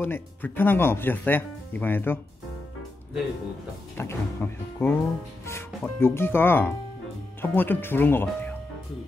이번에 불편한 건 없으셨어요? 이번에도 네, 뭐 딱. 딱히 안 하셨고 어, 여기가 저번에 좀 줄은 것 같아요. 그,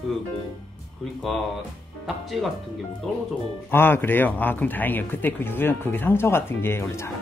그 뭐, 그러니까 딱지 같은 게 뭐 떨어져. 아 그래요? 아 그럼 다행이에요. 그때 그 유전 그게 상처 같은 게 원래 잘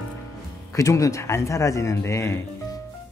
그 정도는 잘 안 사라지는데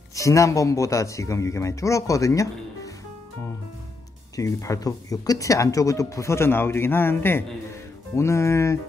지난번보다 지금 이게 많이 줄었거든요. 네, 어, 지금 여기 발톱 이 끝이 안쪽은 또 부서져 나오긴 하는데 네, 오늘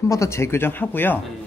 한 번 더 재교정하고요. 네,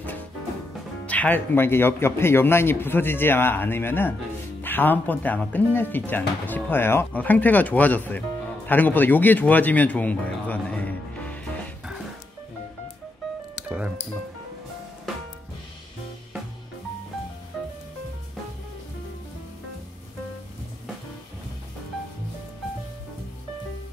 잘 만약에 옆, 옆에 옆 라인이 부서지지 않으면은 네. 다음번 때 아마 끝낼 수 있지 않을까 싶어요. 어, 상태가 좋아졌어요. 아, 다른 것보다 요게 좋아지면 좋은 거예요. 우선. 예. 네.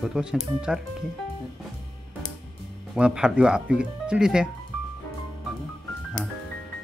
이것도 그냥 좀 자를게. 워낙 발 이거 앞- 여기 찔리세요? 아니요? 아,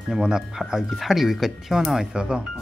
그냥 워낙 발, 아, 여기 살이 여기까지 튀어나와 있어서 아,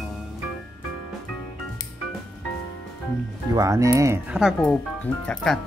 음, 이 안에 살하고 부- 약간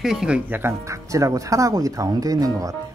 휘어 있는 거 약간 각질하고 살하고 이게 다 엉겨 있는 것 같아요.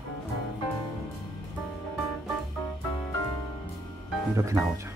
이렇게 나오죠.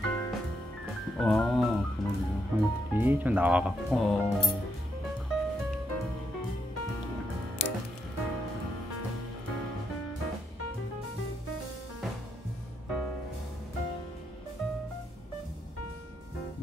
아, 그러네요. 그런 것들이 좀 나와갖고 어,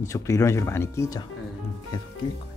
이쪽도 이런 식으로 많이 끼죠. 네. 음, 계속 낄 거예요.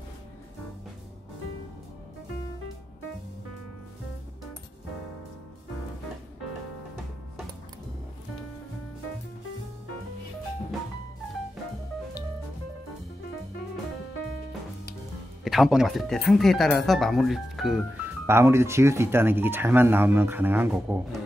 다음번에 왔을 때 상태에 따라서 마무리 그 마무리도 지을 수 있다는 게 이게 잘만 나오면 가능한 거고 네.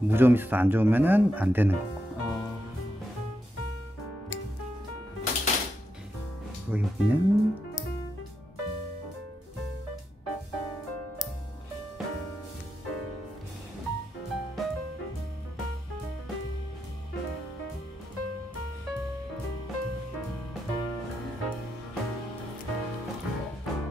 무좀 있어서 안 좋으면은 안 되는 거고 그리고 여기는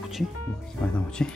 뭐지? 왜 이렇게 많이 나오지?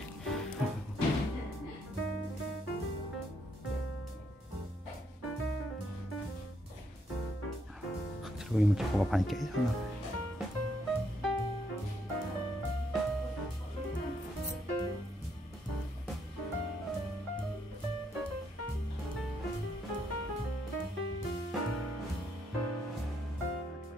들어오면 뭐가 많이 봐요.